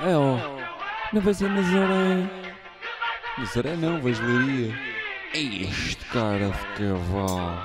É, ó. Não vai ser Nazaré. Nazaré não, vejo Leiria. Este cara de cavalo.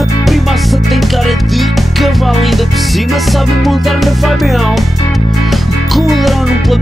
A primaça tem cara de cavalo, ainda por cima sabe montar na Fabião.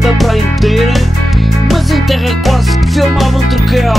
Da praia inteira, mas em terra quase que filmava um troquel.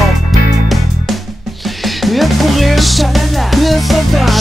A correr, a saltar,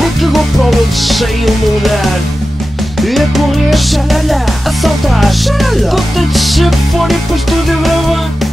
nem que GoPro ele cheio o lugar. A correr, a saltar, com tantos chafone e depois tudo a gravar.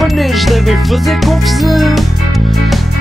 E os paneiros devem fazer confusão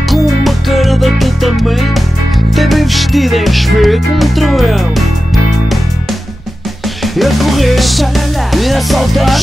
Com uma cara daquele tamanho Devem vestir a chover como um trovão. E a correr, e a saltar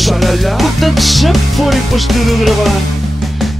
Com tanto chafor e depois tudo gravar.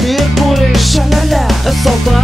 E a correr, a saltar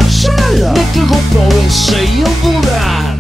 Nem que GoPro ele cheio de lugar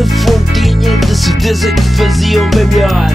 da fontinha, de certeza que faziam bem melhor.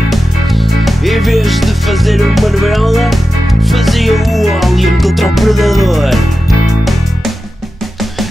Em vez de fazer uma novela, faziam o Alien contra o Predador.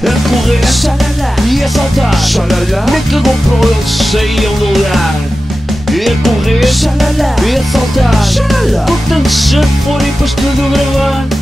A correr e a saltar, nem que GoPro eles saiam do lugar. E a correr e a saltar, com tanto chafone e depois tudo gravar.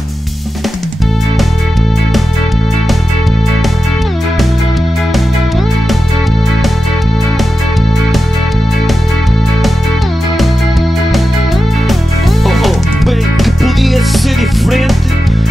Ser diferente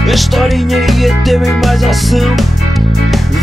A historinha ia ter bem mais ação.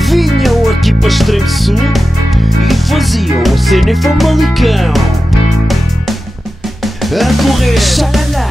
Vinham aqui para o extremo sul E faziam a cena em Famalicão. A correr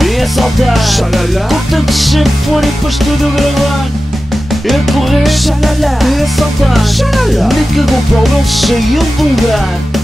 e a saltar Com tanto chafone e depois tudo a gravar. A correr e a saltar Nem que a GoPro eles saiam do lugar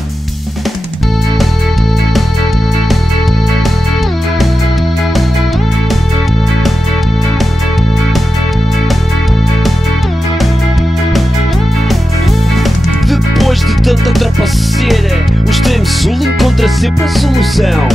trapaceira, o extremo sul encontra sempre a solução.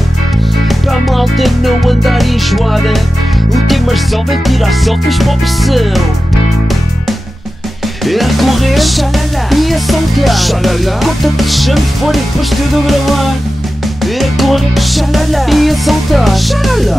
Para a malta não andar enjoada, o Tim Marcel vem tirar selfies para a pressão. A correr e a saltar, com tanto chame fora e depois tudo gravar. A correr e a saltar,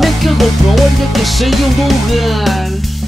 nem que a roupa olha que saiam do lugar.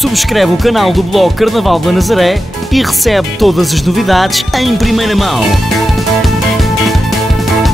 Subscreve o canal do blog Carnaval da Nazaré e recebe todas as novidades em primeira mão.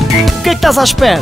O que é que estás à espera?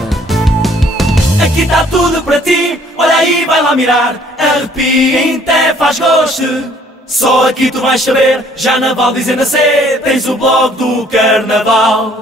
Aqui está tudo para ti, olha aí, vai lá mirar. Arrepia, até faz gosto. Só aqui tu vais saber, já na Val dizendo a C, tens o blog do Carnaval.